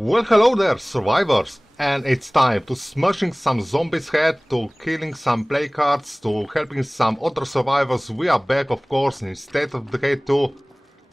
Well hello there survivors and it's time to smashing some zombies head, to killing some plague hearts, to helping some other survivors. We are back of course in State of Decay 2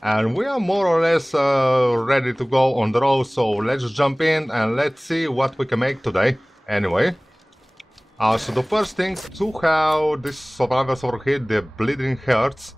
and we are more or less uh, ready to go on the road so let's jump in and let's see what we can make today anyway. Uh, so the first thing to have these survivors over here, the bleeding hearts,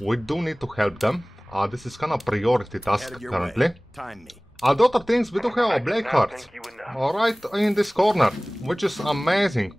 we do need to help them. Uh, this is kind of priority task currently. Time me. Uh, the other things, we do have a black heart. Alright, in this corner, which is amazing.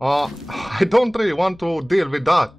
Uh, I don't really want to deal with that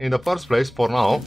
in the first place for now.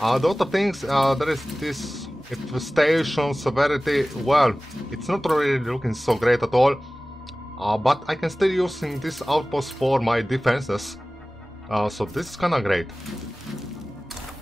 Uh, the other things, uh, there is this infestation severity, well, it's not really looking so great at all. Uh, but I can still using this outpost for my defenses. Uh, so this is kinda great.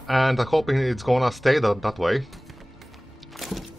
And I'm hoping it's gonna stay that, that way.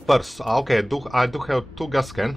First, okay, do, I do have two gas can.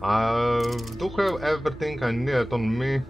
I do have everything I need on me.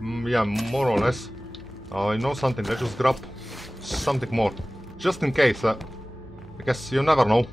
Mm, yeah, more or less. Uh, you know something, let's just grab something more. Just in case, uh, because you never know.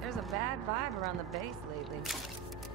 There's a bad vibe around the base lately.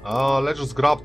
Uh, let's just grab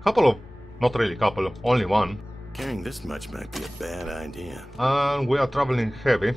a couple of, not really couple, only one. Carrying this much might be a bad idea. And we are traveling heavy.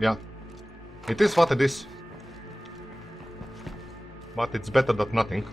Yeah. It is what it is. But it's better than nothing.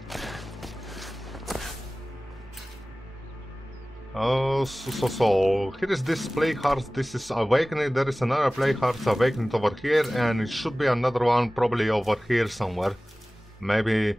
Oh, so, so, so, here is this plague heart, this is awakening, there is another plague heart awakening over here, and it should be another one probably over here somewhere. Maybe,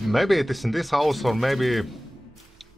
maybe it is in this house, or maybe,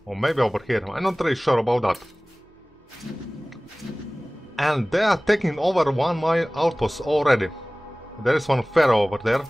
or maybe over here, I'm not really sure about that. And they are taking over one mile outpost already. There is one feral over there.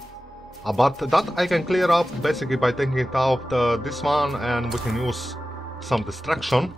Uh, but that I can clear up basically by taking it out uh, this one and we can use some distraction.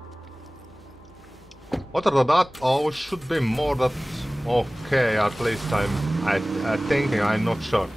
Other than that, oh, should be more that... Okay, at least I'm I, I thinking, I'm not sure.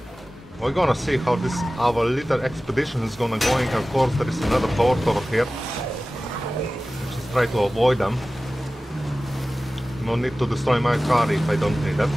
We're gonna see how this our little expedition is gonna going. Of course, there is another fort over here. Just try to avoid them. No need to destroy my car if I don't need it.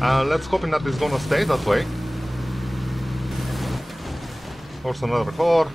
Uh, let's hope that it's gonna stay that way. Of course, another core.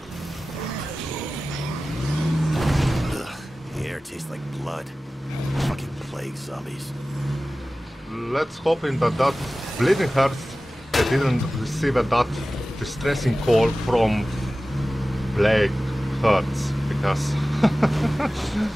Ugh, the air tastes like blood. Fucking plague zombies. Let's hope that that bleeding hearts didn't receive a, that distressing call from plague hearts because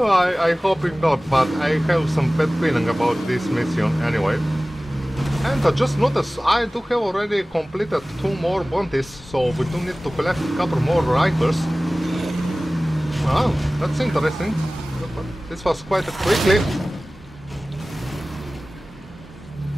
I I hoping not, but I have some bad feeling about this mission anyway. And I just noticed I do have already completed two more bounties, so we do need to collect a couple more rifles. Wow, that's interesting. This was quite quickly.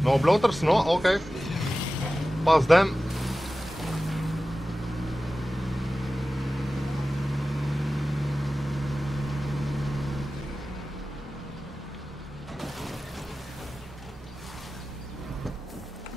No bloaters, no? Okay. Pass them.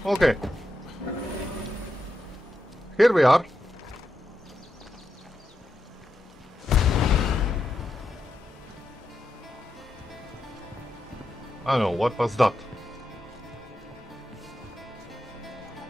Okay. Here we are. I know, what was that?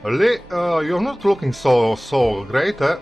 Lee, uh, you're not looking so, so great, eh?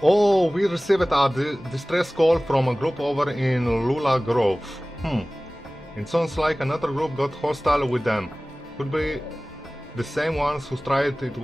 Oh, we received a di distress call from a group over in Lula Grove. Hmm. It sounds like another group got hostile with them. Could be the same ones who tried it,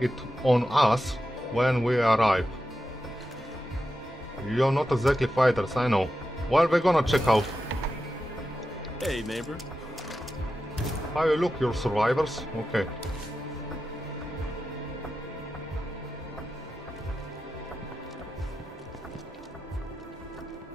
it on us when we arrived. You're not exactly fighters, I know. Well, we're gonna check out. Hey, neighbor. How you look, you're survivors? Okay.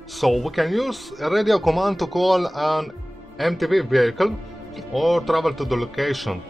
So we can use a radio command to call an MTV vehicle or travel to the location.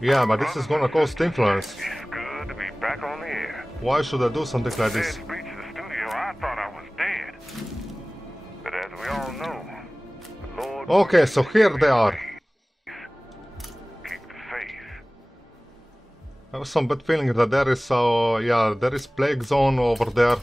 Yeah, but this is gonna cost influence. It's good to be back on the air. Why should I do something like this? Said the studio, I thought I was dead. But as we all know, the Lord Okay, so here they are. Have some bad feeling that there is, uh, yeah, there is plague zone over there.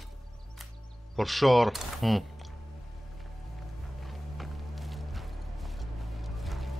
For sure. Hmm.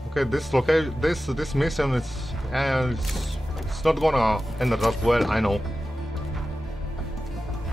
Okay, this location, this this mission is, uh, it's, it's not gonna end that well. I know.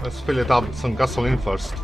Let's fill it up with some gasoline first.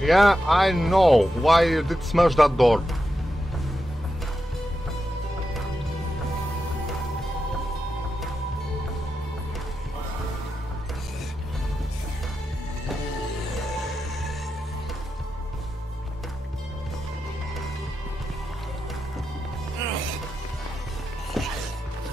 Yeah, I know. Why you did smash that door?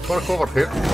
Work over here.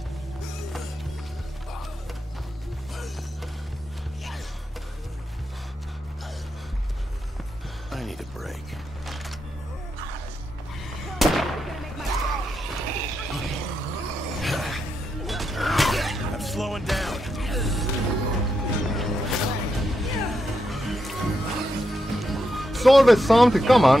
Solve it something, come on.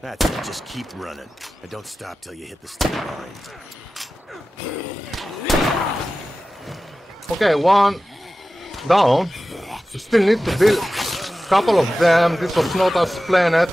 That's it. Just keep running. And don't stop till you hit the state line. Okay, one down. We still need to build a couple of them. This was not as planned.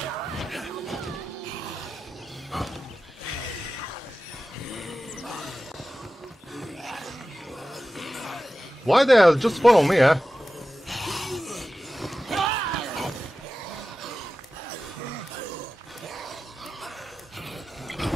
Why they all just follow me, eh?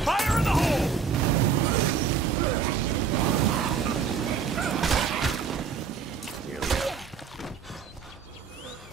Fire in the hole!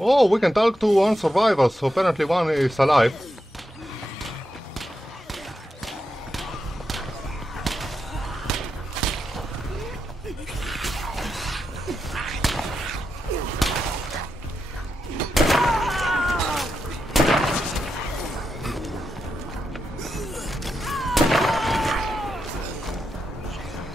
Oh, we can talk to one survivor, so apparently one is alive.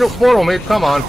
You follow me? Come on.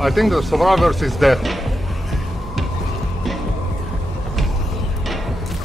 I think the survivors is dead.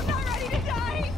not ready to die!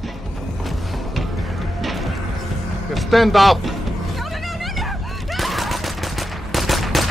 You stand up. No, no, no, no, no!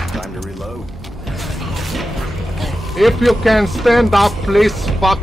Time to reload. If you can stand up, please fuck.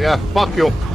Yeah, fuck you.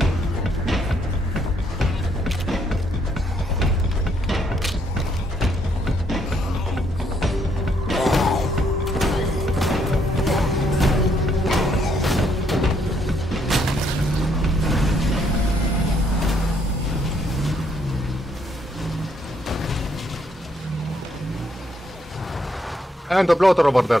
And the bloater over there.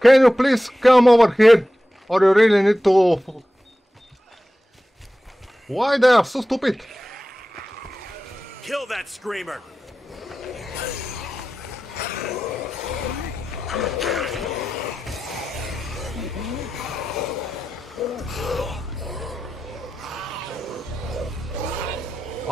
Can you please come over here? Or you really need to... Why they are so stupid? Kill that screamer.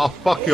Ah, fuck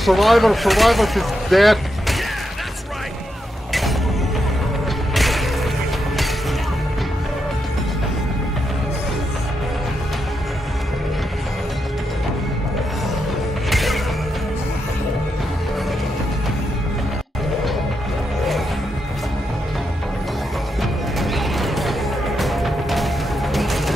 Survivor, survivors is dead.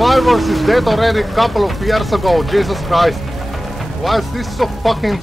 Survivors is dead already a couple of years ago, Jesus Christ. Why is this so fucking...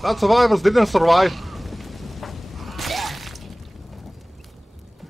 That survivors didn't survive.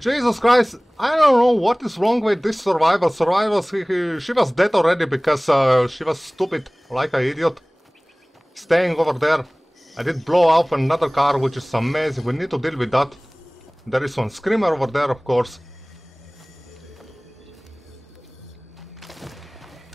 Jesus Christ, I don't know what is wrong with this survivor. Survivor, he, he, she was dead already because uh, she was stupid, like an idiot. Staying over there. I did blow up another car, which is amazing. We need to deal with that. There is one screamer over there, of course.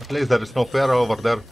At least there is no fear over there.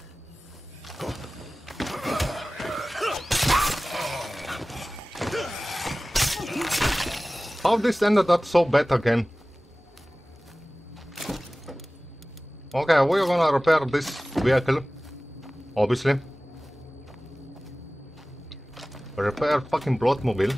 How this ended up so bad again? Okay, we're gonna repair this vehicle. Obviously. Repair fucking Bloodmobile.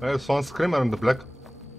There's one screamer in the black.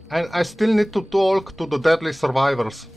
And I still need to talk to the deadly survivors.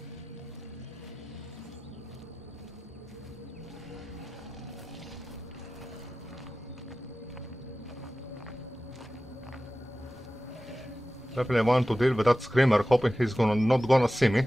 Definitely want to deal with that screamer, hoping he's gonna not gonna see me.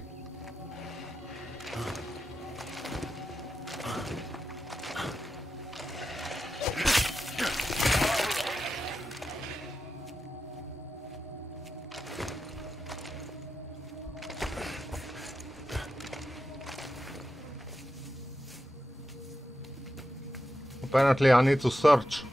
Apparently I need to search.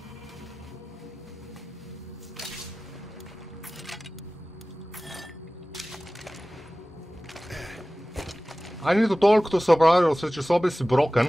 I need to talk to survivors, which is obviously broken.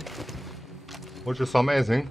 Which is amazing.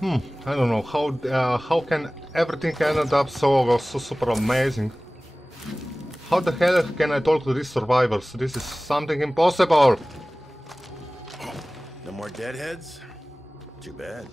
Hmm, I don't know, how uh, how can everything end up so, so super amazing? How the hell can I talk to these survivors? This is something impossible! No more deadheads? Too bad.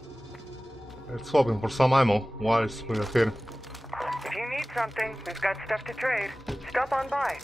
Let's hoping for some ammo whilst we're here. If you need something, we've got stuff to trade. Stop on by.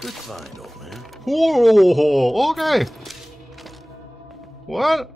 Good find, old man. Oh, okay. Well,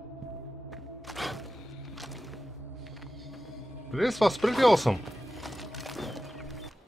this was pretty awesome.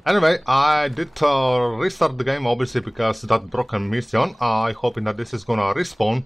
Anyway, I did uh, restart the game obviously because that broken mission. I hoping that this is gonna respawn.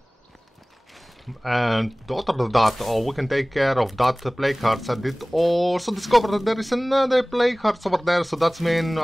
And other than that, oh, we can take care of that plague hearts. I did also discover that there is another plague hearts over there, so that's mean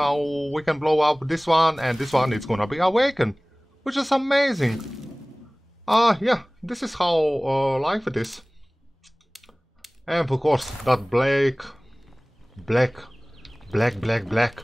we can blow up this one, and this one is gonna be awakened, which is amazing. Uh, yeah, this is how uh, life it is. And of course, that black, black, black, black, black.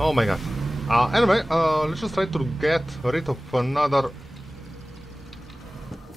Oh my god. Uh, anyway, uh, let's just try to get rid of another...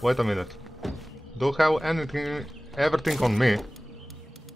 Wait a minute. Do I have anything, everything on me?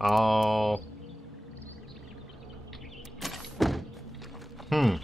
Uh... Hmm.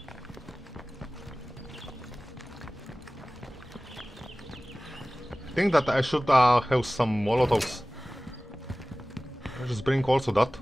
I think that I should uh, have some molotovs. I'll just bring also that.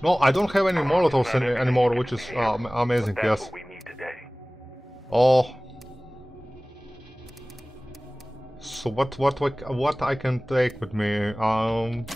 No, I don't have any Molotovs any, anymore, which is uh, amazing, yes. we need today. Oh. So what what what what I can take with me? Um.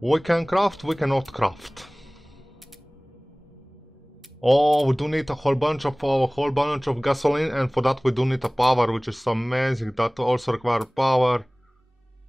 We can craft. We cannot craft. Oh, we do need a whole bunch of a whole bunch of gasoline, and for that we do need a power, which is amazing. That also require power.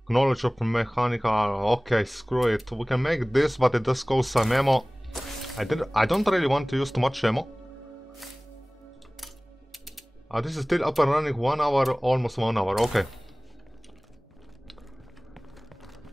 Knowledge of mechanical. Okay, screw it. We can make this, but it does cost some ammo. I did. I don't really want to use too much ammo. Uh, this is still up and running. One hour, almost one hour. Okay.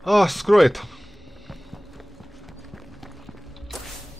Oh, screw it.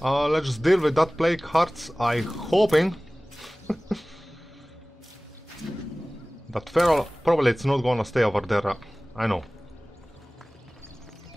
Uh, let's deal with that plague hearts. I hoping that feral probably it's not gonna stay over there. uh, I know.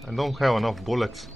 I don't have enough bullets.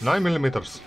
Nine millimeters.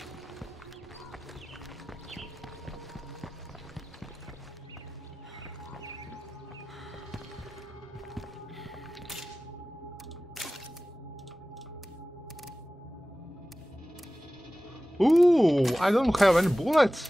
I don't have any bullets.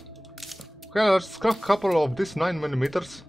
Okay, let's craft a couple of these 9 millimeters.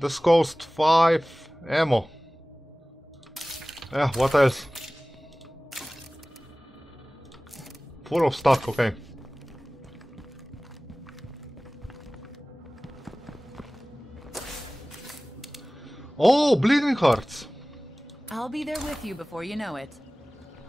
This cost 5 ammo. Yeah, what else? Full of stock, okay. Oh, bleeding hearts. I'll be there with you before you know it.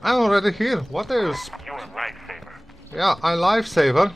I'm already here. What else? You're a lifesaver. Yeah, I lifesaver.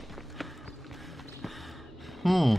Hmm.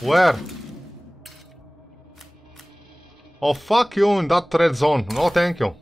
Where? Oh fuck you in that red zone. No thank you.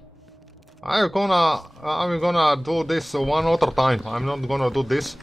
I'm gonna I'm gonna do this one other time. I'm not gonna do this.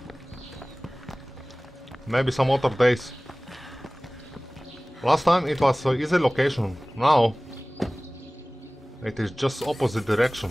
Maybe some other days. Last time it was uh, easy location. Now it is just opposite direction.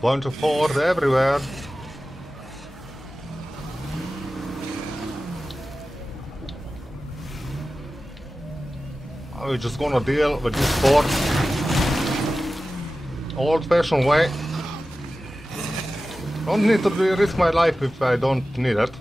Bunch of horde everywhere. We're just gonna deal with this fort old-fashioned way. Don't need to risk my life if I don't need it.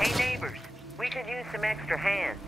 Hey neighbors, we could use some extra hands.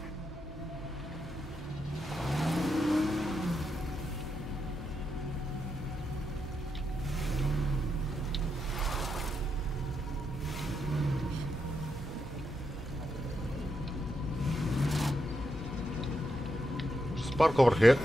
Just park over here.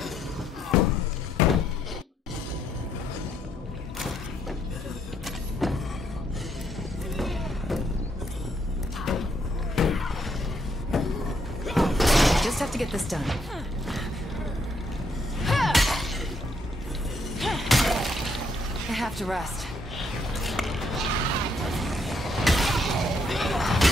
Just have to get this done. I have to rest.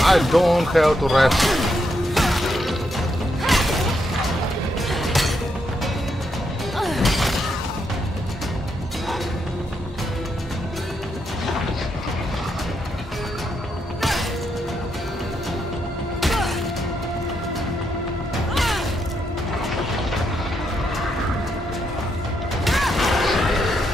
I don't have to rest.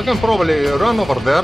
I can probably run over there.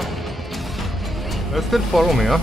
They still follow me, huh?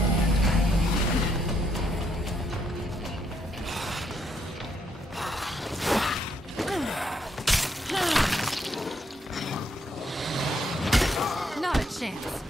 Not a chance.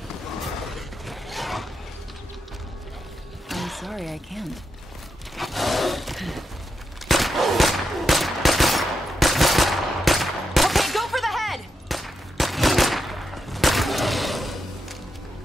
I'm sorry, I can't.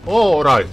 Alright.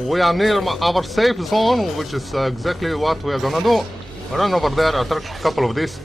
We are near our safe zone, which is uh, exactly what we are gonna do. Run over there, attack a couple of these.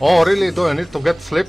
Oh, really? Do I need to get sleep?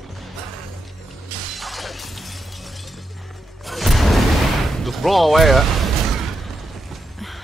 Just blow away, eh?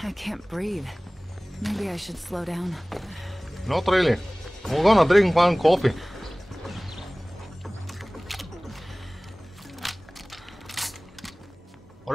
I can't breathe. Maybe I should slow down. Not really. We're gonna drink one coffee.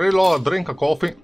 Reload, oh, drink a coffee.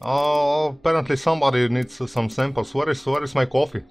Oh, apparently somebody needs some samples. Where is where is my coffee?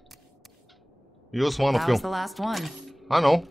Use one That of you. was the last one. I know.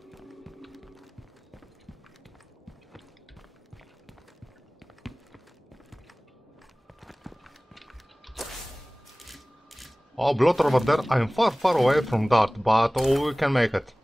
Oh, bloater over there. I'm far, far away from that, but oh, we can make it.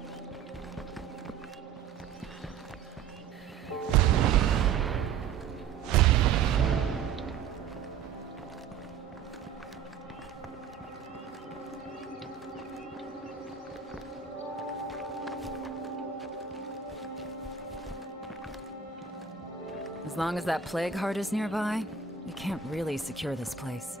Long as that plague heart is nearby, we can't really secure this place.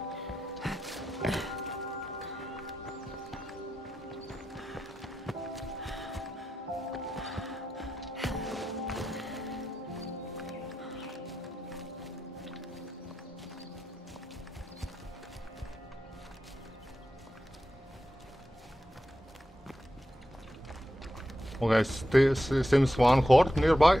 Okay, seems one horde nearby.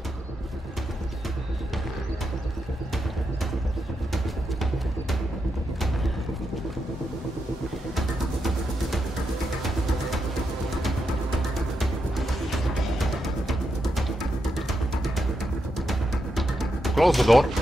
Close the door.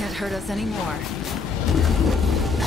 Can't hurt us anymore.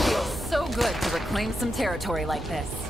Feels so good to reclaim some territory like this.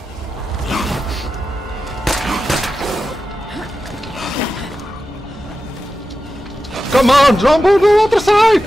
Come on, jump on the other side!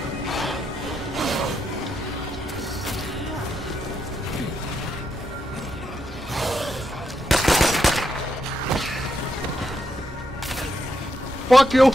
Fuck you!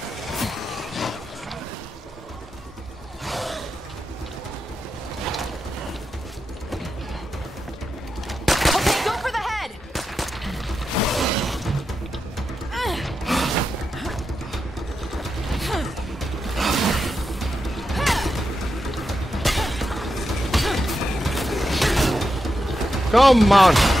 Come on!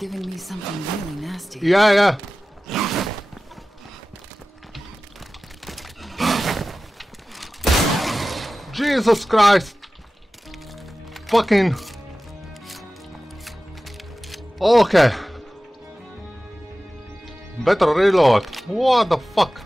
Giving me something really nasty. Yeah, yeah. Jesus Christ! Fucking... Okay. Better reload. What the fuck?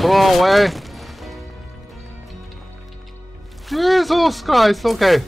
Blow away. Jesus Christ, okay.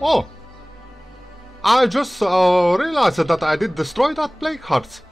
Oh. I just uh, realized that I did destroy that plague heart.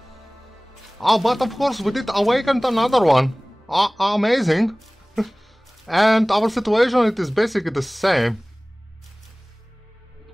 Oh, but of course we did awaken another one. Uh, amazing. and our situation it is basically the same.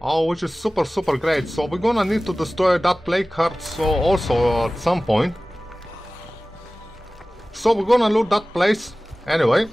Oh, which is super super great. So we're gonna need to destroy that plague heart so also at some point. So we're gonna loot that place anyway.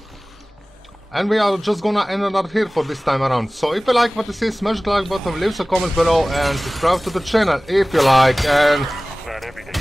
And we are just gonna end it up here for this time around. So if you like what you see, smash the like button, leave some comments below and subscribe to the channel if you like. And Not every day.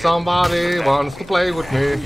somebody wants to play with me.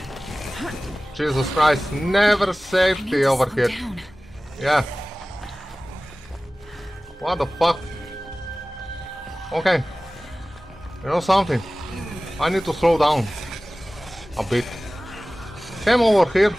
Jesus Christ, never safety over here. Down. Yeah. What the fuck? Okay. You know something? I need to slow down. A bit. Came over here.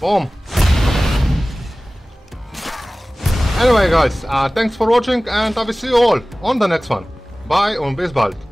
Boom. Anyway guys, uh, thanks for watching and I will see you all on the next one. Bye und bis bald.